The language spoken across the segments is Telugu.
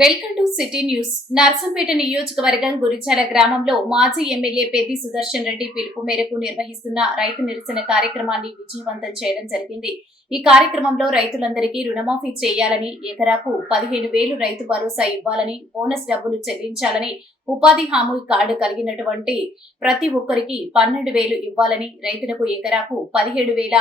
Welcome to city news. Narsampet నియోజకవర్గం గురిచాల గ్రామంలో మాజీ ఎమ్మెల్యే పెద్ది సుదర్శన్ రెడ్డి పిలుపు మేరకు నిర్వహిస్తున్న రైతు నిరసన కార్యక్రమాన్ని విజయవంతం చేయడం జరిగింది. ఈ కార్యక్రమంలో రైతులందరికీ రుణమాఫీ చేయాలని ఎకరాకు పదిహేను వేలు రైతు భరోసా ఇవ్వాలని బోనస్ డబ్బులు చెల్లించాలని ఉపాధి హామీ కార్డు కలిగినటువంటి ప్రతి ఒక్కరికి పన్నెండు వేలు ఇవ్వాలని రైతులకు ఎకరాకు పదిహేడు వేల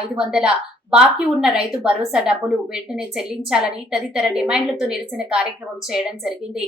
ఐదు వందల బాకీ ఉన్న రైతు భరోసా డబ్బులు వెంటనే చెల్లించాలని తదితర డిమాండ్లతో నిరసన కార్యక్రమం చేయడం జరిగింది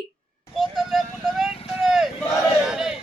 కోతలు లేకుండా వెంటనే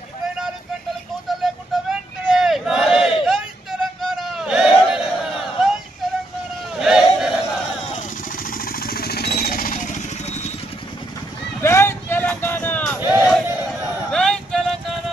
ఇరవై నాలుగు గంటలు కోతలు లేకుండా వెంటనే జై తెలంగాణ జై తెలంగాణ జై తెలంగాణ జై తెలంగాణ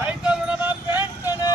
రైతు రుణమాఫీ వెంటనే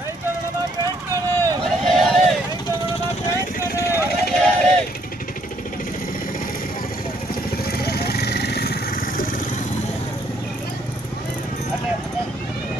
రైతు రుణమాఫీ వెంటనే రైతు రుణమాఫీ వెంటనే ప్రతి మహిళకు రెండు వేల ఐదు వందల రూపాయలు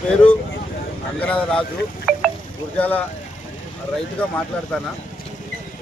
పేరు అంగరాధ రాజు. గుర్జాల రైతుగా మాట్లాడతానా?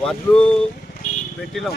వడ్లు పెట్టినాం.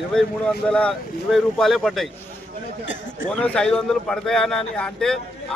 ఇరవై మూడు వందల ఇరవై రూపాయలే పడ్డాయి. బోనస్ ఐదు వందలు పడతాయని అని అంటే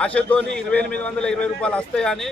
ఆశతోని ఇరవై ఎనిమిది వందల ఇరవై రూపాయలు వస్తాయని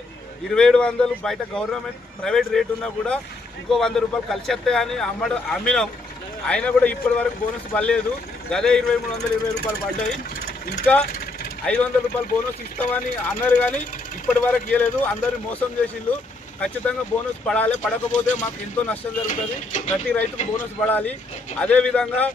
ఇరవై ఏడు వందలు బయట గవర్నమెంట్ ప్రైవేట్ రేట్ ఉన్నా కూడా ఇంకో వంద రూపాయలు కలిసి వస్తాయని అమ్మడం అమ్మినాం. అయినా కూడా ఇప్పటి వరకు బోనస్ పడలేదు. గదే ఇరవై మూడు వందల ఇరవై రూపాయలు పడ్డాయి. ఇంకా ఐదు వందల రూపాయలు బోనస్ ఇస్తామని అన్నారు కానీ ఇప్పటి వరకు ఇవ్వలేదు అందరు మోసం చేసిండు ఖచ్చితంగా బోనస్ పడాలి. పడకపోతే మాకు ఎంతో నష్టం జరుగుతుంది. ప్రతి రైతుకు బోనస్ పడాలి. అదేవిధంగా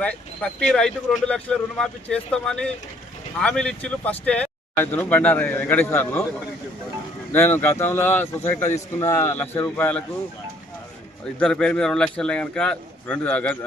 రై ప్రతి రైతుకు రెండు లక్షల రుణమాఫీ చేస్తామని హామీలు ఇచ్చిళ్ళు ఫస్టే. రైతును బండారు వెంకటేశ్వర్ను నేను గతంలో సొసైటీలో తీసుకున్న లక్ష రూపాయలకు ఇద్దరి పేరు మీద రెండు లక్షలే కనుక రెండు గ-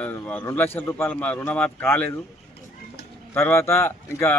రెండు లక్షల రూపాయలు మా రుణమాఫీ కాలేదు. తర్వాత ఇంకా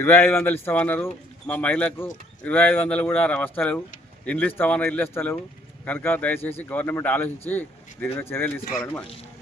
ఇరవై ఐదు వందలు ఇస్తామన్నారు. మా మహిళకు ఇరవై ఐదు వందలు కూడా వస్తలేవు. ఇండ్లు ఇస్తామన్నారు ఇల్లు ఇస్తలేవు. కనుక దయచేసి గవర్నమెంట్ ఆలోచించి దీని మీద చర్యలు తీసుకోవాలని మనం